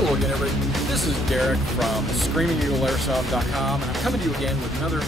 Hello again, everybody. This is Darick from ScreamingEagleAirsoft.com, and I'm coming to you again with another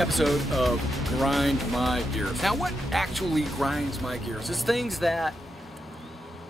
episode of Grind My Gears. Now, what actually grinds my gears? is things that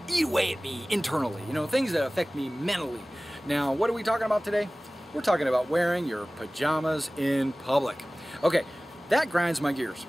eat away at me internally, you know, things that affect me mentally. Now, what are we talking about today? We're talking about wearing your pajamas in public. Okay, that grinds my gears.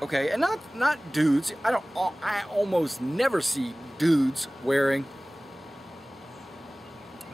Okay, and not not dudes. I don't. I almost never see dudes wearing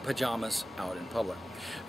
pajamas out in public.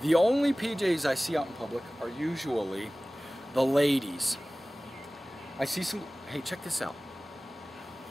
The only PJs I see out in public are usually the ladies. I see some. Hey, check this out.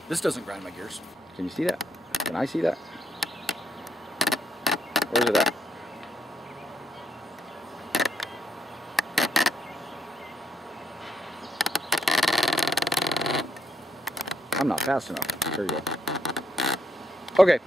This doesn't grind my gears. Can you see that? Can I see that? Where's it at? I'm not fast enough. There you go. Okay.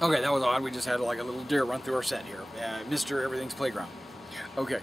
Okay, that was odd. We just had like a little deer run through our set here. Uh, Mr. Everything's Playground. Okay.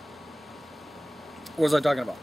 What was I talking about?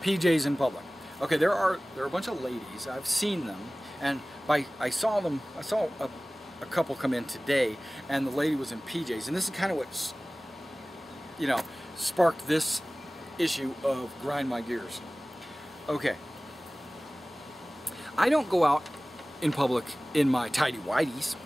PJs in public. Okay, there are there are a bunch of ladies. I've seen them, and by I saw them. I saw a, a couple come in today, and the lady was in PJs. And this is kind of what you know, sparked this issue of grind my gears. Okay. I don't go out in public in my tidy whities,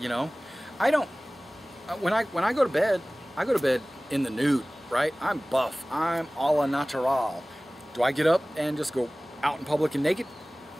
you know. I don't. uh, When I when I go to bed, I go to bed in the nude, right? I'm buff. I'm a la natural. Do I get up and just go out in public and naked?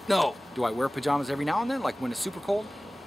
No. Do I wear pajamas every now and then, like when it's super cold?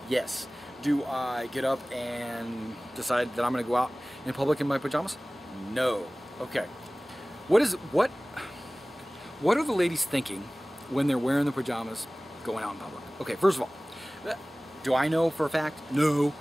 Yes. Do I get up and decide that I'm going to go out in public in my pajamas? No. Okay. What is what? What are the ladies thinking when they're wearing the pajamas going out in public? Okay, first of all, uh, do I know for a fact? No.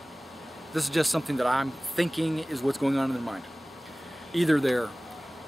This is just something that I'm thinking is what's going on in their mind. Either they're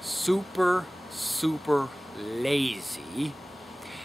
super, super lazy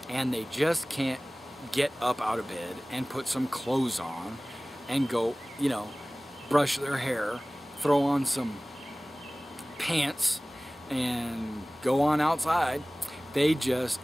and they just can't get up out of bed and put some clothes on and go, you know, brush their hair, throw on some pants, and go on outside. They just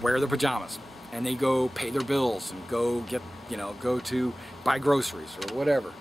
wear their pajamas and they go pay their bills and go get, you know, go to buy groceries or whatever.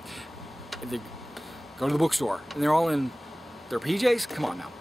They go to the bookstore and they're all in their PJs. Come on now.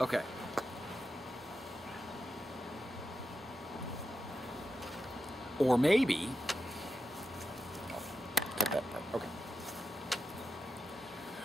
Okay. Or maybe. Cut that part. Okay.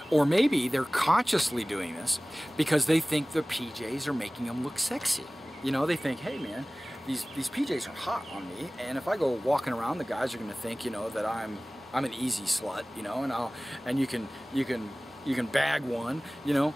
Or maybe they're consciously doing this because they think the PJs are making them look sexy. You know, they think, hey man, these these PJs are hot on me, and if I go walking around, the guys are going to think, you know, that I'm I'm an easy slut, you know, and I'll and you can you can you can bag one, you know.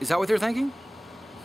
Is that what they're thinking?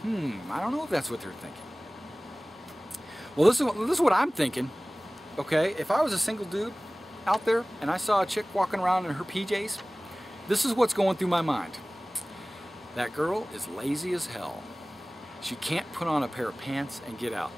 Hmm, I don't know if that's what they're thinking. Well, this is this is what I'm thinking. Okay, if I was a single dude out there and I saw a chick walking around in her PJs, this is what's going through my mind. That girl is lazy as hell. She can't put on a pair of pants and get out.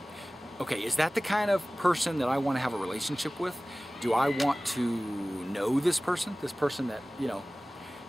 Okay, is that the kind of person that I want to have a relationship with? Do I want to know this person? This person that, you know,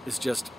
is just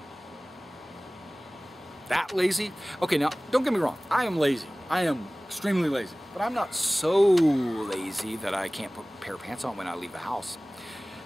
that lazy? Okay, now, don't get me wrong. I am lazy. I am extremely lazy. But I'm not so lazy that I can't put a pair of pants on when I leave the house.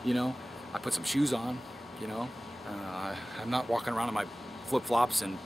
You know, I put some shoes on, you know. Uh, I'm not walking around in my flip-flops and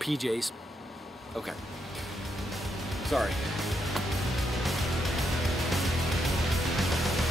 PJs. Okay. Sorry.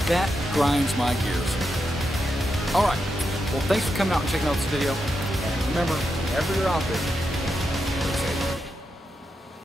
That grinds my gears. All right. Well, thanks for coming out and checking out this video. And remember, whenever you're out there,